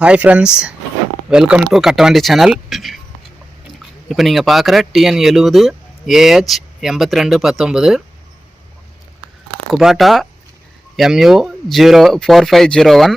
Hi friends welcome to Kattavandi channel இப்போ நீங்கள் பார்க்குற டிஎன் எழுபது ஏஹெச் எண்பத்தி ரெண்டு பத்தொம்பது Kubota MU zero four five zero one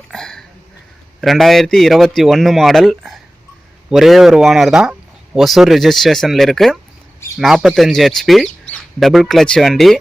ரெண்டாயிரத்தி இருபத்தி ஒன்று மாடல் ஒரே ஒரு ஓனர் தான். ஒசூர் ரிஜிஸ்ட்ரேஷனில் இருக்குது நாற்பத்தஞ்சு ஹெச்பி டபுள் கிளச் வண்டி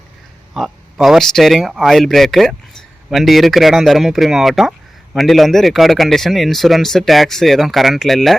பவர் ஸ்டேரிங் ஆயில் பிரேக்கு வண்டி இருக்கிற இடம் தருமபுரி மாவட்டம். வண்டியில் வந்து ரெக்கார்டு கண்டிஷன் இன்சூரன்ஸு டேக்ஸு எதுவும் கரண்ட்டில் இல்லை.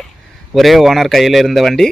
ஒரே ஓனர் கையில் இருந்த வண்டி.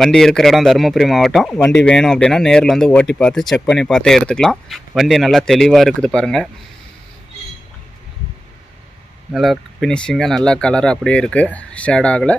வண்டி இருக்கிற இடம் தருமபுரி மாவட்டம். வண்டி வேணும் அப்படின்னா நேரில் வந்து ஓட்டி பார்த்து செக் பண்ணி பார்த்தே எடுத்துக்கலாம். வண்டி நல்லா தெளிவாக இருக்குது பாருங்கள் நல்லா ஃபினிஷிங்காக நல்லா கலர் அப்படியே இருக்குது ஷேட் ஆகலை.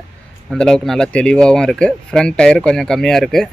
அந்தளவுக்கு நல்லா தெளிவாகவும் இருக்குது ஃப்ரண்ட் டயர் கொஞ்சம் கம்மியாக இருக்குது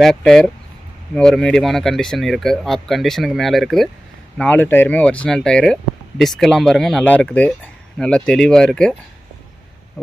பேக் டயர் ஒரு மீடியமான கண்டிஷன் இருக்குது ஆப் கண்டிஷனுக்கு மேலே இருக்குது. நாலு டயருமே ஒரிஜினல் டயரு டிஸ்கெல்லாம் பாருங்கள் நல்லா இருக்குது. நல்லா தெளிவாக இருக்குது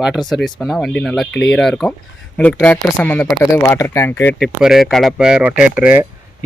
வாட்டர் சர்வீஸ் பண்ணால் வண்டி நல்லா கிளியராக இருக்கும். உங்களுக்கு டிராக்டர் சம்மந்தப்பட்டது வாட்டர் டேங்க்கு டிப்பரு கலப்பை ரொட்டேட்ரு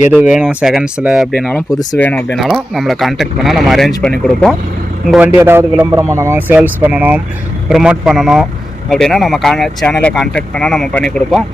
எது வேணும் செகண்ட்ஸில் அப்படின்னாலும் புதுசு வேணும் அப்படின்னாலும் நம்மளை கான்டாக்ட் பண்ணால் நம்ம அரேஞ்ச் பண்ணி கொடுப்போம். உங்கள் வண்டி ஏதாவது விளம்பரம் பண்ணணும் சேல்ஸ் பண்ணணும் ப்ரொமோட் பண்ணணும் அப்படின்னா நம்ம கான சேனலை கான்டாக்ட் பண்ணால் நம்ம பண்ணி கொடுப்போம்.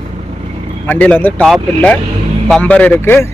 வண்டியில் வந்து டாப் இல்லை பம்பர் இருக்குது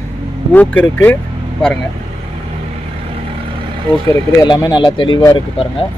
ஊக்கு இருக்குது பாருங்கள் ஊக்கு இருக்குது எல்லாமே நல்லா தெளிவாக இருக்குது பாருங்கள்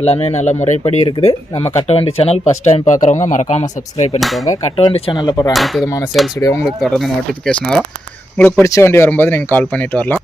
எல்லாமே நல்ல முறைப்படி இருக்குது. நம்ம கட்டவண்டி சேனல் ஃபஸ்ட் டைம் பார்க்குறவங்க மறக்காமல் சப்ஸ்கிரைப் பண்ணிக்கோங்க. கட்டவண்டி சேனலில் போடுற அனைத்து விதமான சேல்ஸ் வீடியோ உங்களுக்கு தொடர்ந்து நோட்டிஃபிகேஷன் வரும். உங்களுக்கு பிடிச்ச வண்டி வரும்போது நீங்கள் கால் பண்ணிட்டு வரலாம்.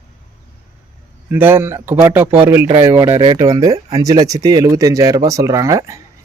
இந்த குபாட்டோ ஃபோர் வீல் டிரைவோட ரேட்டு வந்து அஞ்சு லட்சத்தி எழுபத்தஞ்சாயிரரூபா சொல்கிறாங்க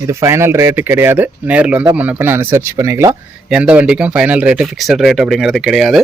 இது ஃபைனல் ரேட்டு கிடையாது. நேரில் வந்தால் முன்ன அனுசரிச்சு பண்ணிக்கலாம். எந்த வண்டிக்கும் ஃபைனல் ரேட்டு ஃபிக்ஸட் ரேட் அப்படிங்கிறது கிடையாது.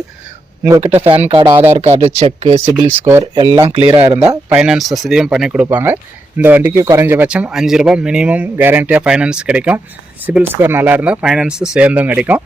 உங்கள்கிட்ட PAN card Aadhaar card cheque CIBIL score எல்லாம் கிளியராக இருந்தால் ஃபைனான்ஸ் வசதியும் பண்ணி கொடுப்பாங்க. இந்த வண்டிக்கு குறைஞ்சபட்சம் அஞ்சு ரூபா மினிமம் கேரண்டியாக ஃபைனான்ஸ் கிடைக்கும். சிபில் ஸ்கோர் நல்லா இருந்தால் ஃபைனான்ஸு சேர்ந்தும் கிடைக்கும்.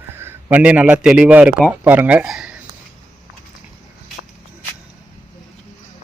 வண்டி நல்லா தெளிவாக இருக்கும் பாருங்கள்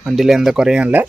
வண்டியில் எந்த குறையும் இல்லை.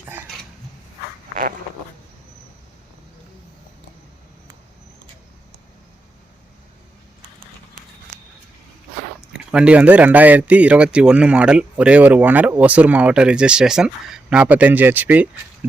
வண்டி வந்து ரெண்டாயிரத்தி இருபத்தி ஒன்று மாடல் ஒரே ஒரு ஓனர் ஒசூர் மாவட்ட ரிஜிஸ்ட்ரேஷன் நாற்பத்தஞ்சு HP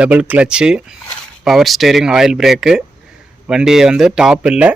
double clutch power steering oil brake வண்டி வந்து டாப் இல்லை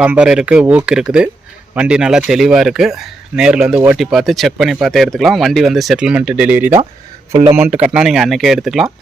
பம்பர் இருக்குது ஊக்கு இருக்குது. வண்டி நல்லா தெளிவாக இருக்குது நேரில் வந்து ஓட்டி பார்த்து செக் பண்ணி பார்த்து எடுத்துக்கலாம். வண்டி வந்து செட்டில்மெண்ட் டெலிவரி தான். ஃபுல் அமௌண்ட் கட்டினா நீங்கள் அன்றைக்கே எடுத்துக்கலாம்.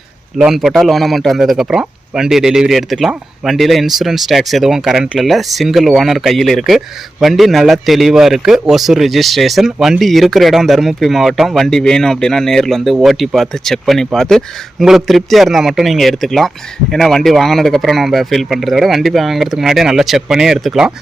லோன் போட்டால் லோன் அமௌண்ட் வந்ததுக்கப்புறம் வண்டி டெலிவரி எடுத்துக்கலாம். வண்டியில் இன்சூரன்ஸ் டேக்ஸ் எதுவும் கரண்ட்டில் இல்லை. சிங்கிள் ஓனர் கையில் இருக்குது வண்டி நல்லா தெளிவாக இருக்குது ஒசூர் ரிஜிஸ்ட்ரேஷன் வண்டி இருக்கிற இடம் தருமபுரி மாவட்டம். வண்டி வேணும் அப்படின்னா நேரில் வந்து ஓட்டி பார்த்து செக் பண்ணி பார்த்து உங்களுக்கு திருப்தியாக இருந்தால் மட்டும் நீங்கள் எடுத்துக்கலாம். ஏன்னா வண்டி வாங்கினதுக்கப்புறம் நம்ம ஃபீல் பண்ணுறத விட வண்டி வாங்குறதுக்கு முன்னாடியே நல்லா செக் பண்ணியே எடுத்துக்கலாம்.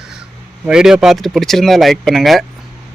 வீடியோ பார்த்துட்டு பிடிச்சிருந்தா லைக் பண்ணுங்கள்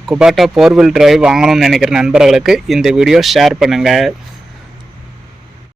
குபாட்டா ஃபோர் வீல் டிரைவ் வாங்கணும்னு நினைக்கிற நண்பர்களுக்கு இந்த வீடியோ ஷேர் பண்ணுங்கள்